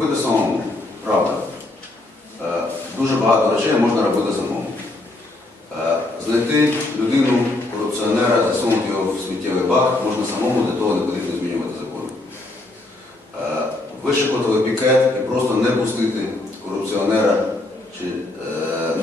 робити самому, правда. Е, Дуже багато речей можна робити самому. Е, Знайти людину, корупціонера, засунути його в сміттєвий бак можна самому, для того не потрібно змінювати закон. Е, пікет і просто не пустити корупціонера чи,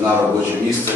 на робоче місце,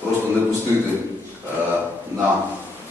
просто не пустити на,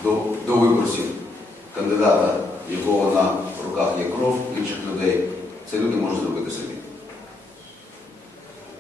до, до виборців кандидата, якого на руках є кров інших людей. Це люди можуть зробити.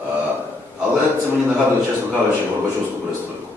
Е, Але це мені нагадує, чесно кажучи, Горбачовську перестройку.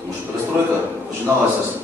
Тому що перестройка починалася з.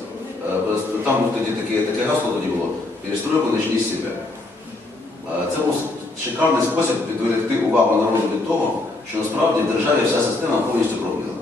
е, Там був тоді таке, таке гасло тоді було перестройку начни з себе. Е, Це був шикарний спосіб відволікти увагу народу від того, що насправді в державі вся система повністю прогнила.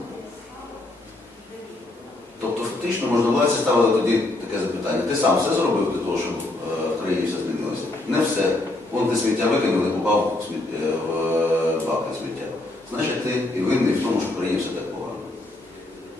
Тобто, фактично, можновладці ставили тоді таке запитання. Ти сам все зробив для того, щоб е, в країні все змінилося? Не все. Вон ти сміття викинув і попав е, в е, бак сміття. Значить, ти і винний в тому, що все так погано.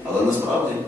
Але насправді е,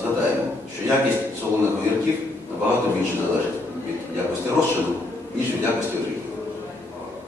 згадаємо, що якість солоних огірків набагато більше залежить від якості розчину, ніж від якості огірків.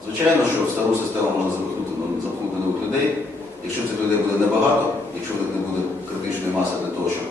Звичайно, що в стару систему можна запихнути, ну, запхнути нових людей. Якщо цих людей буде небагато, якщо в них не буде критичної маси для того, щоб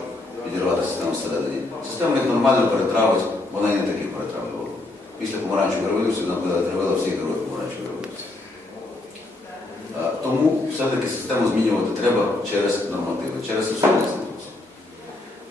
підірвати систему всередині, система їх нормально перетравить, вона не таких перетравлювала. Після помаранчевої революції вона перетравила всіх героїв помаранчевої революції. Е, Тому все-таки систему змінювати треба через нормативи, через соціальні інституції.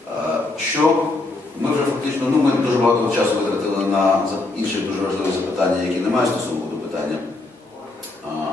Е, Що ми вже фактично, ну ми дуже багато часу витратили на інші дуже важливі запитання, які не мають стосунку до питання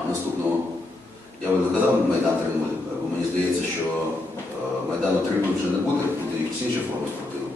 наступного. Я би не казав Майдан 3.0, бо мені здається, що е, Майдану 3.0 вже не буде, буде якісь інші форми спротиву.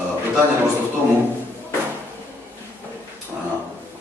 Е, Питання просто в тому,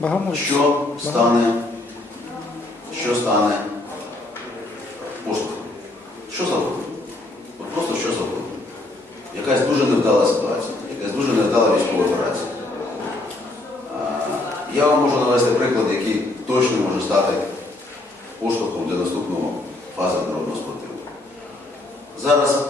Багамут. що стане, що стане поштовхом? Що завгодно? Просто що завгодно. Якась дуже невдала ситуація, якась дуже невдала військова операція. Я вам можу навести приклад, який точно може стати поштовхом для наступного фази народного спротиву. Зараз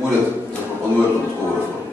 уряд запропонує податкову реформу.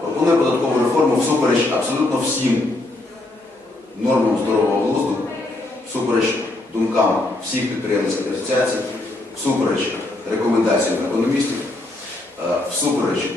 Пропонує податкову реформу всупереч абсолютно всім всіх підприємницьких асоціацій, всупереч рекомендаціям економістів, е, всупереч е,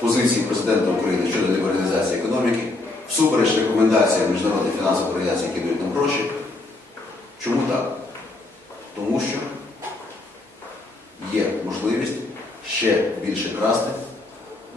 позиції президента України щодо лібералізації економіки, всупереч рекомендаціям міжнародних фінансових організацій, які дають нам гроші. Чому так? Тому що є можливість ще більше красти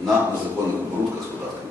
на незаконних оборудках з податками.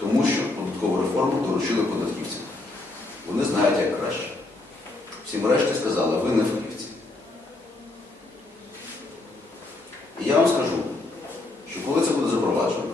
Тому що податкову реформу доручили податківцям. Вони знають, як краще. Всім решті сказали, ви не фахівці. І я вам скажу, що коли це буде запроваджено,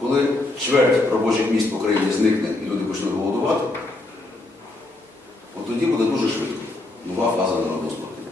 коли чверть робочих місць по країні зникне і люди почнуть голодувати, от тоді буде дуже швидко нова фаза народного спорту.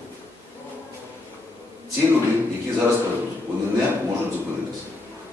Ці люди, які зараз крадуть, вони не можуть зупинитися.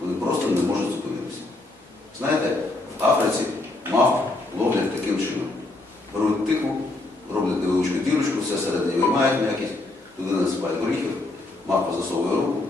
Вони просто не можуть зупинитися. Знаєте, в Африці мав ловлять таким чином. Беруть тиху, роблять невеличку дірочку, все всередині виймають м'якість, туди насипають горіхів, мавпа засовує руку,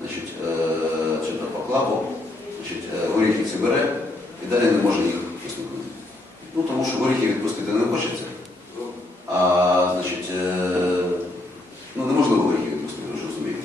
значить, е, чи то по значить, е, горіхи ці бере і далі не може їх висмикнути. Ну, тому що горіхи відпустити не хочеться. А, значить, е, ну, неможливо горіхи відпустити, ви ж розумієте.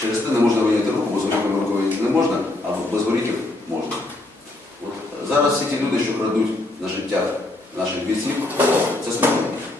Через те не можна виняти руку, бо з горіхами виняти не можна, а без горіхів можна. От зараз всі ті люди, що крадуть на життях наших бійців, це смертники.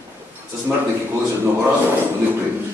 Це смертники колись одного разу вони прийдуть.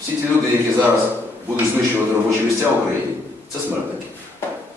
Всі ті люди, які зараз будуть знищувати робочі місця в Україні, це смертники.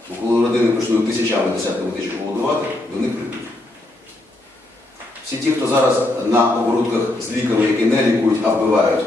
Бо коли родини почнуть тисячами, десятками тисяч голодувати, до них прийдуть. Всі ті, хто зараз на оборудках з ліками, які не лікують, а вбивають,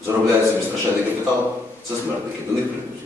заробляють собі страшенний капітал, це смертники, до них прийдуть.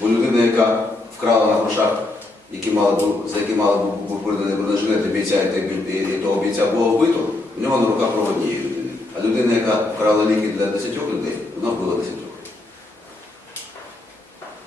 Бо людина, яка вкрала на грошах, які мали за які мали б був приданий бронежилет і бійця, і, того бійця було вбито, у нього на руках кров однієї людини. А людина, яка вкрала ліки для 10 людей, вона вбила 10.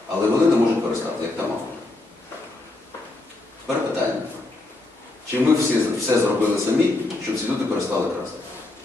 Але вони не можуть перестати, як там автор. Тепер питання. Чи ми всі, все зробили самі, щоб ці люди перестали красти?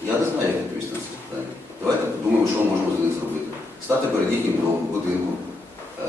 Я не знаю, як відповісти на це питання. Давайте подумаємо, що ми можемо з ними зробити. Стати перед їхнім домом, будинком,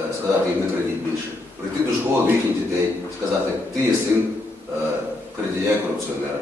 е, сказати їм не крадіть більше. Прийти до школи їхніх дітей, сказати, ти є син е, крадія і корупціонера.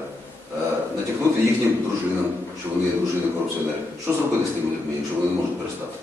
Е, Натякнути їхнім дружинам, що вони дружини корупціонери. Що зробити з тими людьми, якщо вони не можуть перестати?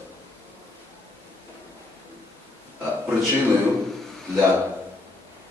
Е, Причиною для,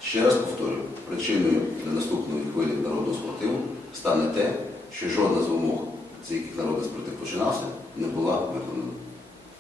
ще раз повторюю, причиною для наступної хвилі народного спротиву стане те, що жодна з вимог, з яких народний спротив починався, не була виконана.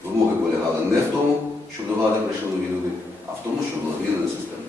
Вимоги полягали не в тому, щоб до влади прийшли нові люди, а в тому, щоб була змінена система.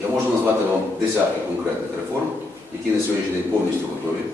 Я можу назвати вам десятки конкретних реформ, які на сьогоднішній день повністю готові,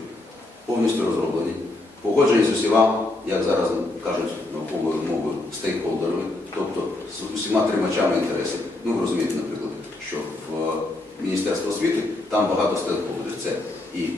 повністю розроблені, погоджені з усіма, як зараз кажуть науковою мовою, стейкхолдерами, тобто з усіма тримачами інтересів. Ну, ви розумієте, наприклад, що в Міністерство освіти там багато стейкхолдерів. Це і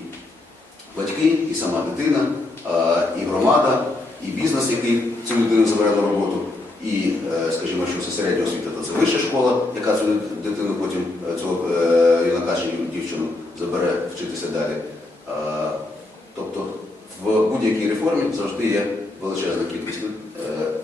батьки, і сама дитина, і громада, і бізнес, який цю людину забере на роботу, і, е, скажімо, що середня освіта, то це вища школа, яка цю дитину потім е, цього е, юнака чи дівчину забере вчитися далі. Тобто в будь-якій реформі завжди є величезна кількість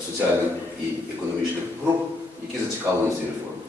соціальних і економічних груп, які зацікавлені реформі.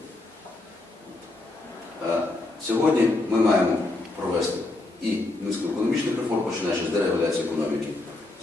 Е, Сьогодні ми маємо провести і низку економічних реформ, починаючи з дерегуляції економіки,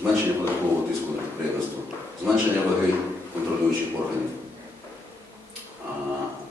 зменшення податкового тиску на підприємство, зменшення ваги контролюючих органів.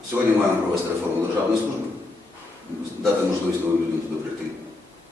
Сьогодні маємо провести реформу державної служби, дати можливість новим людям туди прийти.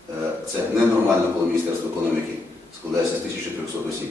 Е, Це ненормально, коли Міністерство економіки складається з 1300 осіб,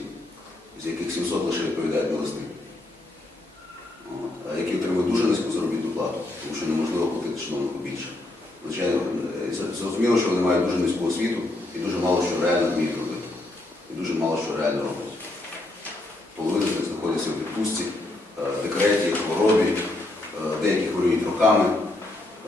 з яких 700 лише відповідають на листи, От, а які отримують дуже низьку заробітну плату, тому що неможливо платити чиновнику більше. Звичайно, е, з- зрозуміло, що вони мають дуже низьку освіту і дуже мало що реально вміють робити. І дуже мало що реально роблять. Половина з них знаходиться в відпустці, е, в декреті, в хворобі, е, деякі хворіють роками.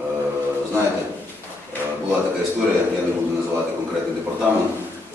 Е, Знаєте, е, була така історія, я не буду називати конкретний департамент,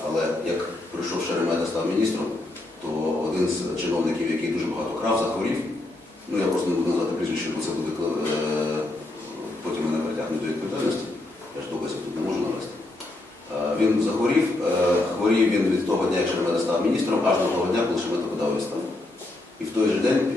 але як прийшов Шеремета став міністром, то один з чиновників, який дуже багато крав, захворів. Ну, я просто не буду назвати прізвище, бо це буде е, потім мене притягнуть до відповідальності. Я ж доказів тут не можу навести. Е, Він захворів, е, хворів він від того дня, як Шеремета став міністром, аж до того дня, коли Шеремета подав відставку. І в той же день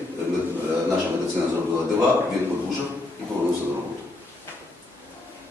наша медицина зробила дива, він одужав і повернувся до роботи.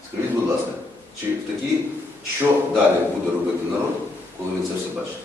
Скажіть, будь ласка, чи в такі, що далі буде робити народ, коли він це все бачить?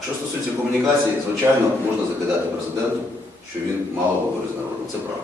А що стосується комунікації, звичайно, можна закидати президенту, що він мало говорить з народом. Це правда.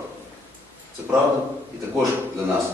Це правда. І також для нас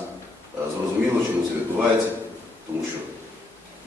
е, зрозуміло, чому це відбувається, тому що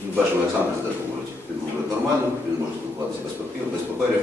ми бачимо, як сам президент говорить. Він говорить нормально, він може спілкуватися без папірів, без паперів,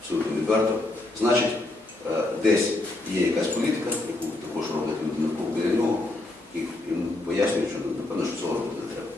абсолютно відверто. Значить, е, десь є якась політика, яку також роблять люди навколо біля нього, і йому пояснюють, що напевно, що цього робити не треба.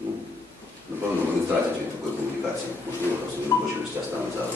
Ну, напевно, вони втратять від. Можливо, свої робочі місця стануть зараз.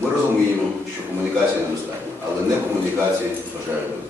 Ми розуміємо, що комунікація недостатня, але не комунікації бажають люди.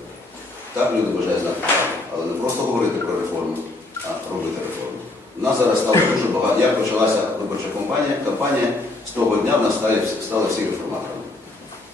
Так люди бажають знати правду, але не просто говорити про реформу, а робити реформу. У нас зараз стало дуже багато. Як почалася виборча кампанія, кампанія з того дня в нас стали, стали всі реформаторами.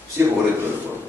Всі говорять про реформу.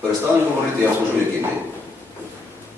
Перестануть говорити, я скажу, який день.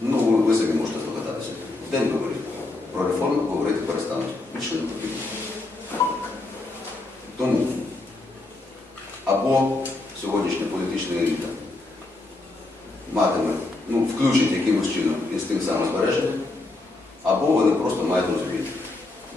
Ну, ви, ви самі можете здогадатися. День виборів про реформу не потрібно. Тому або сьогоднішня політична еліта матиме, ну, включить якимось чином інстинкт самозбереження, або вони просто мають розуміти.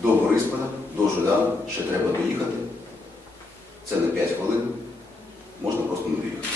До Борисполя, до Жуляна ще треба доїхати. Це не 5 хвилин, можна просто не доїхати.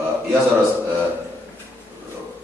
Е, Я зараз е,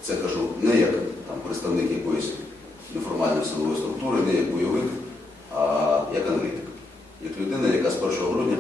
це кажу не як там, представник якоїсь неформальної силової структури, не як бойовик, а як аналітик. Як людина, яка з 1 грудня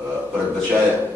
е, передбачає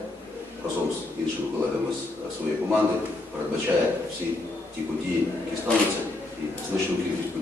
разом з іншими колегами з е, своєї команди, передбачає всі ті події, які стануться, і значну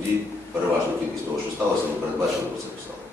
подій, переважну кількість того, що сталося, ми передбачено про це писали.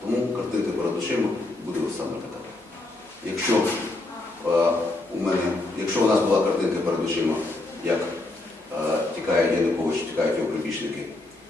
Тому картинка перед очима буде саме така. Якщо е, у мене, якщо у нас була картинка перед очима, як е, тікає Янукович, тікають його прибічники,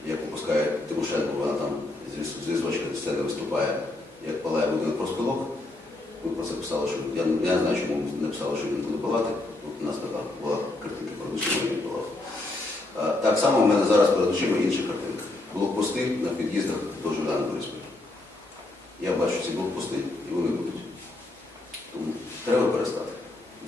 як опускає Тимошенко, вона там зі звички сцени виступає, як палає будинок профспілок, ми про це писали, що я, я не знаю, чому ми не що він буде палати. У нас така була картинка перед очима, і він палав. Е, Так само у мене зараз перед очима інша картинка. Блокпости на під'їздах до Жуляна Борисполя. Я бачу ці блокпости, і вони будуть. Тому треба перестати.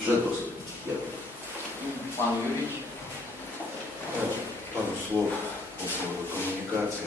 Вже досить. Дякую. Пан Юрій. Пару слов по поводу коммуникации.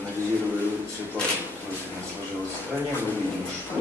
Анализировали ситуацию, которая сегодня сложилась в стране, мы видим, что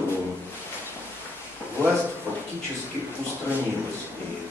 власть фактически устранилась. И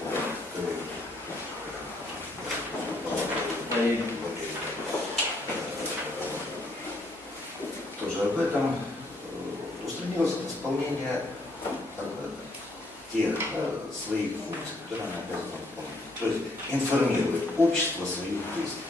информирует общество своих действиях.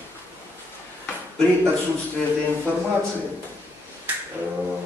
При отсутствии этой информации э,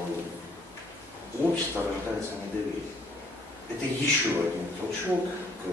у общества рождается недоверие. Это еще один толчок к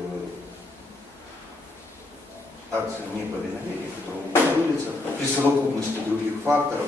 акции неповиновения, которая вылиться при совокупности других факторов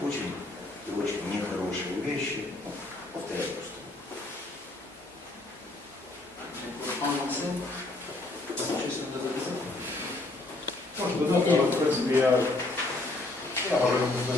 очень и очень нехорошие вещи. Повторяю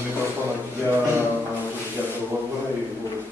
мікрофона, я дуже дякую Валерію,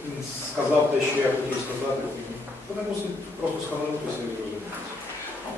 він сказав те, що я хотів сказати. Вони мусить просто схаменутися і зрозуміти.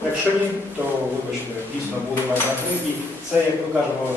Якщо ні, то вибачте, дійсно буде Майдан І це, як ми кажемо,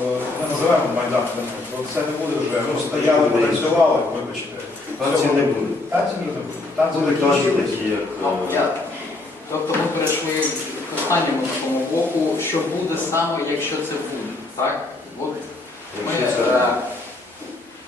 не називаємо Майдан бо це не буде вже, ну стояли, працювали, вибачте. Танців не буде. Танці вже не буде. Танці Будуть танці закінчились. такі, як Ну, я- Тобто ми перейшли к останньому такому блоку, що буде саме, якщо це буде. Так? От ми,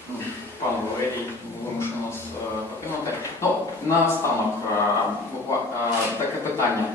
ну, пан Валерій вимушено нас е, покинути. Ну, наостанок е, таке питання.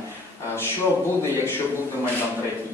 Що буде, якщо буде Майдан третій?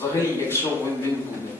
Взагалі, якщо він, буде?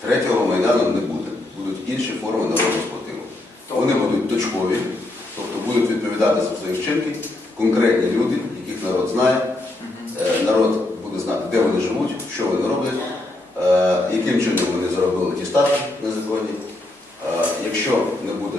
Третього майдану не буде. Будуть інші форми народного спротиву. Вони будуть точкові, тобто будуть відповідати за свої вчинки конкретні люди, яких народ знає. Е, Народ буде знати, де вони живуть, що вони роблять, е, яким чином вони заробили ті статки незаконні. Е, Якщо не буде,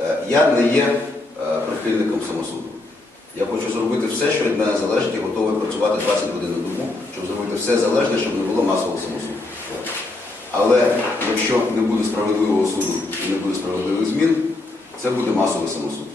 Е, я не є е, прихильником самосуду. Я хочу зробити все, що від мене залежить, і готовий працювати 20 годин на добу, щоб зробити все залежне, щоб не було масового самосуду. Але якщо не буде справедливого суду і не буде справедливих змін, це буде масовий самосуд.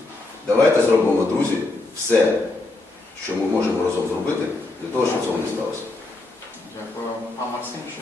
Давайте зробимо, друзі, все, що ми можемо разом зробити, для того, щоб цього не сталося. Дякую. Пан Максим, що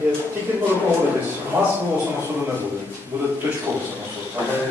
ви? Я тільки можу погодитись, масового самосуду не буде. Буде точковий самосуд. Але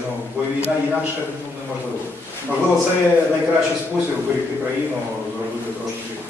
ну, бо війна інакше ну, неможливо. Можливо, це найкращий спосіб вберегти країну, зробити трошки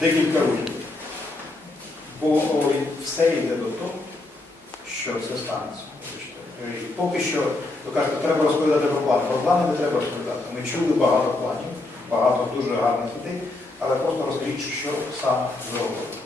декілька років. Бо все йде до того, що це станеться. І поки що, ви кажете, треба розповідати про плани. Про плани не треба розповідати. Ми чули багато планів, багато дуже гарних ідей, але просто розкажіть, що саме зроблено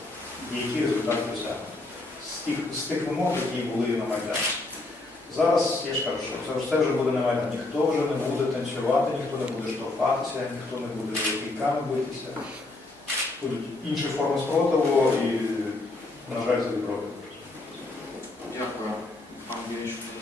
і які результати досягнуті. З тих, з тих вимог, які були на Майдані. Зараз я ж кажу, що це, це вже буде на Майдані. Ніхто вже не буде танцювати, ніхто не буде штовхатися, ніхто не буде кійками битися. Будуть інші форми спротиву і, на жаль, заброди. Дякую. Пан Юрій, що ви?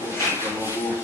В общем-то, могу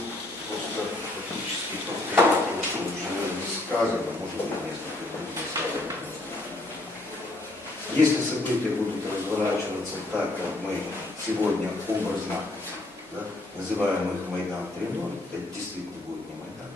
просто фактически повторить то, что уже сказано, может быть, несколько других сказано. Если события будут разворачиваться так, как мы сегодня образно да, называем их Майдан 3.0, это действительно будет не Майдан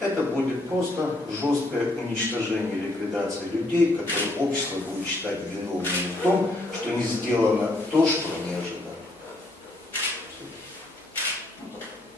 3.0. Это будет просто жесткое уничтожение, ликвидация людей, которые общество будет считать виновными в том, что не сделано то, что они ожидали.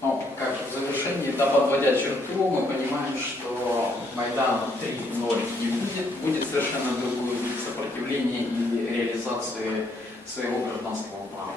Ну, как в завершении, да, подводя черту, мы понимаем, что Майдан 3.0 не будет, будет совершенно другой вид сопротивления и реализации своего гражданского права.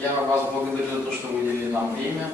Я вас благодарю за то, что вы уделили нам время,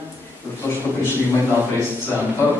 за то, что пришли мы на Пресс-центр.